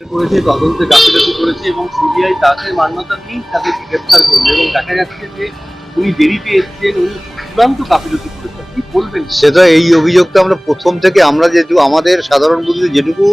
করেছে, তদন্তে গাফিলতি করেছে এবং সিবিআই তাকে মান্যতা নেই তাদেরকে গ্রেপ্তার করবে এবং দেখা যাচ্ছে যে উনি দেরিতে এসেছেন, উনি চূড়ান্ত গাফিলতি করেছেন। কি বলবেন? সেটা এই অভিযোগটা আমরা প্রথম থেকে আমরা যেটুকু, আমাদের সাধারণ বুদ্ধিতে যেটুকু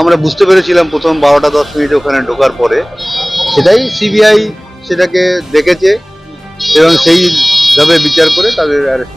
আমরা বুঝতে পেরেছিলাম প্রথম বারোটা দশ মিনিট ওখানে ঢোকার পরে, সেটাই সিবিআই সেটাকে দেখেছে এবং সেইভাবে বিচার করে তাদের অ্যারেস্ট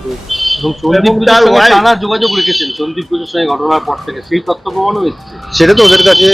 করেছে এবং সন্দীপ পুজোর সঙ্গে টানা যোগাযোগ রেখেছেন। সন্দীপ পুজোর সঙ্গে ঘটনার পর থেকে সেই তথ্য প্রমাণও এসেছে। সেটা তো ওদের কাছে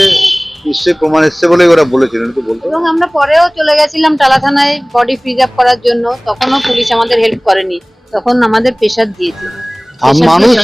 নিশ্চয়ই প্রমাণ এসছে বলেই ওরা বলেছিলেন তো বলতো এবং আমরা পরেও চলে গেছিলাম টালা থানায় বডি প্রিজার্ভ করার জন্য। তখনও পুলিশ আমাদের হেল্প করেনি। তখন আমাদের প্রেশার দিয়েছে মানুষ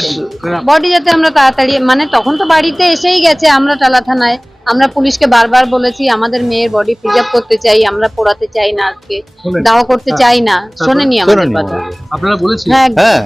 বডি যাতে আমরা তাড়াতাড়ি মানে তখন তো বাড়িতে এসেই গেছে আমরা টালা থানায়। আমরা পুলিশকে বারবার বলেছি আমাদের মেয়ের বডি প্রিজার্ভ করতে চাই আমরা পোড়াতে চাই না আজকে। দাহ করতে চাই না। শোনেনি আমাদের কথা। আপনারা বলেছেন হ্যাঁ। হ্যাঁ।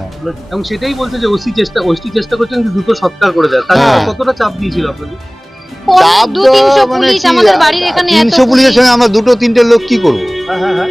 এবং সেটাই বলছে যে ওসি চেষ্টা ওসি চেষ্টা করছেন যে দ্রুত সৎকার করে দেয়। তাহলে হ্যাঁ। কতটা চাপ দিয়েছিল আপনাদের? চাপ তিনশো মানে পুলিশ আমাদের বাড়ির এখানে এত তিনশো পুলিশের সঙ্গে আমরা দুটো তিনটে লোক কি করব? হ্যাঁ হ্যাঁ হ্যাঁ।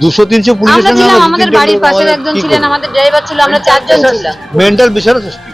দুশো তিনশো পুলিশের সঙ্গে আমাদের বাড়ির পাশের একজন ছিলেন আমাদের ড্রাইভার ছিল আমরা চারজন ছিলাম। মেন্টাল সৃষ্টি।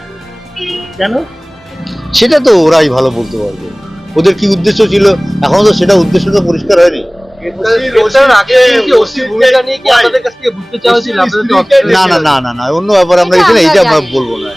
কেন? সেটা তো ওরাই ভালো বলতে পারবে। ওদের কি উদ্দেশ্য ছিল? এখনও তো সেটা উদ্দেশ্য তো পরিষ্কার হয়নি। না না না না না অন্য ব্যাপারে আমরা এইটা বলব না।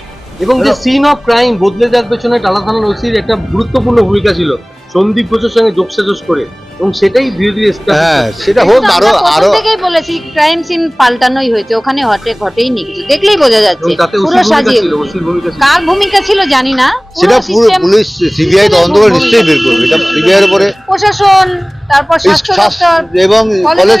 এবং যে সিন অফ ক্রাইম বদলে যাওয়ার পেছনে টালা থানার ওসির একটা গুরুত্বপূর্ণ ভূমিকা ছিল। সন্দীপ ঘোষের সঙ্গে যোগসাজস করে এবং সেটাই ধীরে হ্যাঁ সেটা হোক আরও আরও থেকেই বলেছি ক্রাইম সিন পাল্টানোই হয়েছে ওখানে হটে ঘটেই নি কিছু। দেখলেই বোঝা যাচ্ছে পুরো সাজিয়ে ছিল ওসির ভূমিকা ছিল। কার ভূমিকা ছিল জানি না সেটা পুরো পুলিশ সিবিআই তদন্ত করে নিশ্চয়ই বের করবে। এটা সিবিআই এর উপরে প্রশাসন তারপর স্বাস্থ্য দপ্তর এবং কলেজ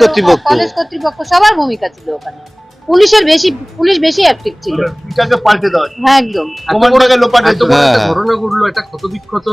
কর্তৃপক্ষ। কলেজ কর্তৃপক্ষ সবার ভূমিকা ছিল ওখানে। পুলিশের বেশি পুলিশ বেশি অ্যাক্টিভ ছিল। এটাকে পাল্টে দেওয়া হ্যাঁ একদম। ঘটনা ঘটলো একটা ক্ষতবিক্ষত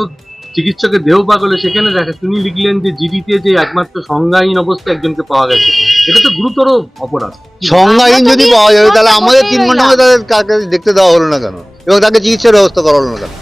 চিকিৎসকের দেহ পাগলে সেখানে দেখে তিনি লিখলেন যে জিডিতে যে একমাত্র সংজ্ঞাহীন অবস্থায় একজনকে পাওয়া গেছে। এটা তো গুরুতর অপরাধ। সংজ্ঞাহীন যদি পাওয়া যাবে তাহলে আমাদের তিন ঘণ্টা তাদের কাকে দেখতে দেওয়া হলো না কেন? এবং তাকে চিকিৎসার ব্যবস্থা করা হলো না কেন?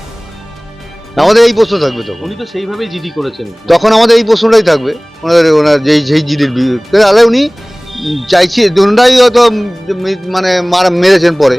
আমাদের এই প্রশ্ন থাকবে তখন। উনি তো সেইভাবেই জিডি করেছেন। তখন আমাদের এই প্রশ্নটাই থাকবে। ওনাদের ওনার যেই যেই জিডির বিরুদ্ধে তাহলে উনি চাইছি ওনারাই হয়তো মানে মারা মেরেছেন পরে।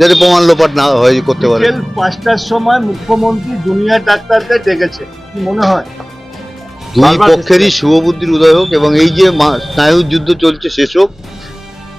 যাতে প্রমাণ লোপাট না হয় করতে পারে। পাঁচটার সময় মুখ্যমন্ত্রী জুনিয়র ডাক্তারদের ডেকেছে। কি মনে হয়? দুই পক্ষেরই শুভবুদ্ধির উদয় হোক এবং এই যে মা- স্নায়ুর যুদ্ধ চলছে শেষ হোক।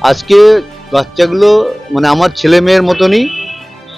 আজকে বাচ্চাগুলো মানে আমার ছেলে মেয়ের মতনই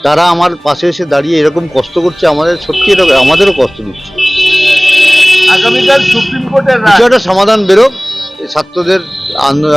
তারা আমার পাশে এসে দাঁড়িয়ে এরকম কষ্ট করছে আমাদের সত্যি এটা আমাদেরও কষ্ট দিচ্ছে। আগামীকাল সুপ্রিম কোর্টের সমাধান বেরোক ছাত্রদের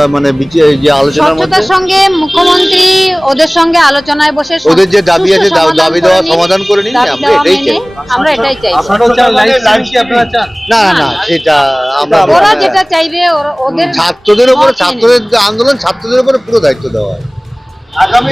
মানে বিচে- যে আলোচনার মধ্যে সঙ্গে মুখ্যমন্ত্রী ওদের সঙ্গে আলোচনায় বসে ওদের যে দাবি আছে দাবি দেওয়া সমাধান করে নিন আমরা এটাই চাই। আমরা এটাই চাই। আপনারাও চান লাইভ live স্ট্রিমিং কি streaming। আপনারা চান। না না না সেটা আমরা ওরা যেটা চাইবে ওদের ছাত্রদের উপরে ছাত্রদের আন্দোলন ছাত্রদের উপরে পুরো দায়িত্ব দেওয়া হয়।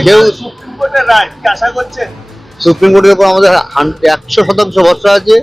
কেউ- সুপ্রিম কোর্টের রায় আশা করছেন? সুপ্রিম কোর্টের উপর আমাদের একশো শতাংশ ভরসা আছে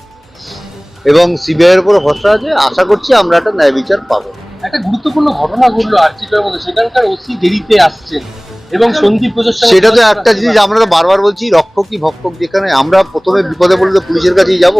এবং সিবিআই এর উপর ভরসা আছে। আশা করছি আমরা একটা ন্যায় বিচার পাবো। একটা গুরুত্বপূর্ণ ঘটনা ঘটলো মধ্যে। সেখানকার ওসি দেরিতে আসছেন এবং সন্দীপ ঘোষের সেটা তো একটা জিনিস আমরা তো বারবার বলছি রক্ষকই ভক্ষক যেখানে আমরা প্রথমে বিপদে পড়লে তো পুলিশের কাছেই যাব।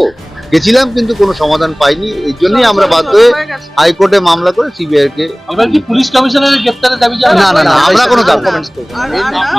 গেছিলাম কিন্তু কোনো সমাধান পাইনি এই জন্যই আমরা বাধ্য হয়ে হাইকোর্টে মামলা করে সিবিআই কে এবার কি পুলিশ কমিশনারের গ্রেপ্তারের দাবি না না না আমরা কোনো দাবি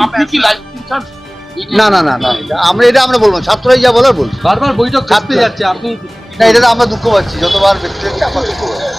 আপনি কি না না না না আমরা এটা আমরা বলব না। ছাত্ররাই যা বলার বলছি। বারবার বৈঠক ছাড়তে যাচ্ছে আপনি না এটা তো আমরা দুঃখ পাচ্ছি যতবার ব্যক্তি আমরা দুঃখ পাচ্ছি।